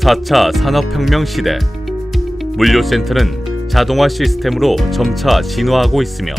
4차 산업혁명 시대 물류센터는 자동화 시스템으로 점차 진화하고 있으며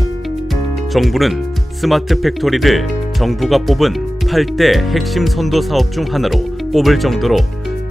정부는 스마트 팩토리를 정부가 뽑은 8대 핵심 선도 사업 중 하나로 꼽을 정도로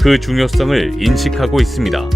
그 중요성을 인식하고 있습니다.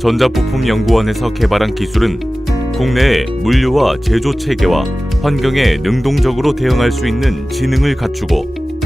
전자부품연구원에서 개발한 기술은 국내의 물류와 제조 체계와 환경에 능동적으로 대응할 수 있는 지능을 갖추고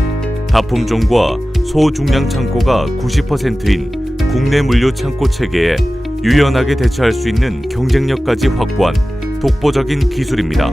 다품종과 소중량 창고가 90%인 국내 물류 창고 체계에 유연하게 대처할 수 있는 경쟁력까지 확보한 독보적인 기술입니다.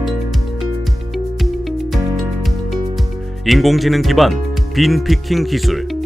인공지능 기반 빈 피킹 기술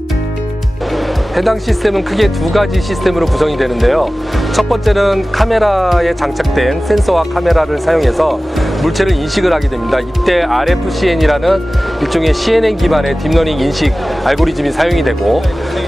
해당 시스템은 크게 두 가지 시스템으로 구성이 되는데요. 첫 번째는 카메라에 장착된 센서와 카메라를 사용해서 물체를 인식을 하게 됩니다. 이때 RFCN이라는 일종의 CNN 기반의 딥러닝 인식 알고리즘이 사용이 되고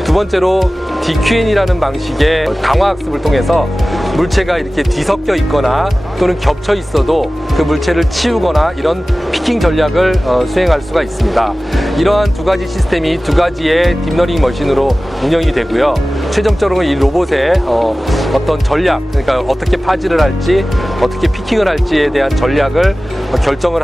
두 번째로 DQN이라는 방식의 강화 학습을 통해서 물체가 이렇게 뒤섞여 있거나 또는 겹쳐 있어도 그 물체를 치우거나 이런 피킹 전략을 어, 수행할 수가 있습니다. 이러한 두 가지 시스템이 두 가지의 딥러닝 머신으로 운영이 되고요. 최종적으로 이 로봇의 어, 어떤 전략, 그러니까 어떻게 파지를 할지, 어떻게 피킹을 할지에 대한 전략을 어, 결정을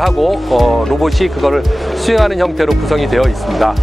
하고 어, 로봇이 그거를 수행하는 형태로 구성이 되어 있습니다.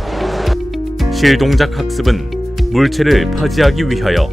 실동작 학습은 물체를 파지하기 위하여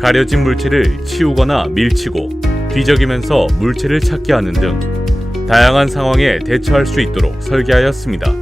가려진 물체를 치우거나 밀치고 뒤적이면서 물체를 찾게 하는 등 다양한 상황에 대처할 수 있도록 설계하였습니다.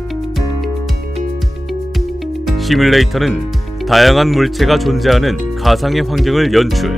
시뮬레이터는 다양한 물체가 존재하는 가상의 환경을 연출,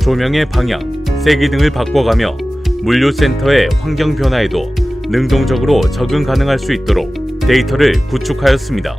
조명의 방향, 세기 등을 바꿔가며 물류센터의 환경 변화에도 능동적으로 적응 가능할 수 있도록 데이터를 구축하였습니다.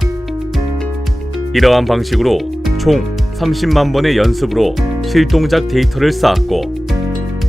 이러한 방식으로 총 30만 번의 연습으로 실동작 데이터를 쌓았고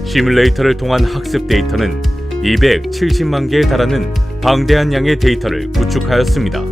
시뮬레이터를 통한 학습 데이터는 270만 개에 달하는 방대한 양의 데이터를 구축하였습니다.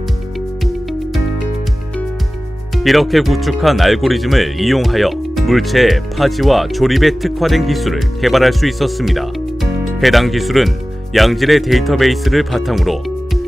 이렇게 구축한 알고리즘을 이용하여 물체의 파지와 조립에 특화된 기술을 개발할 수 있었습니다. 해당 기술은 양질의 데이터베이스를 바탕으로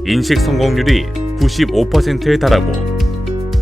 인식 성공률이 95%에 달하고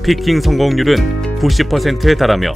피킹 성공률은 90%에 달하며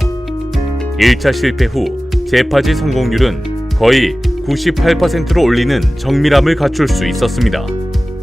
1차 실패 후 재파지 성공률은 거의 98%로 올리는 정밀함을 갖출 수 있었습니다.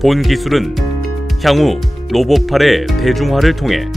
본 기술은 향후 로봇팔의 대중화를 통해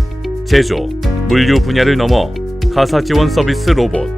제조, 물류 분야를 넘어 가사 지원 서비스 로봇,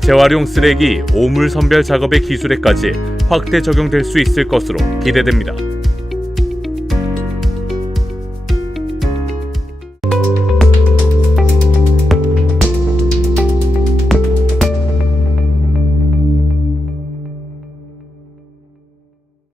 재활용 쓰레기 오물 선별 작업의 기술에까지 확대 적용될 수 있을 것으로 기대됩니다.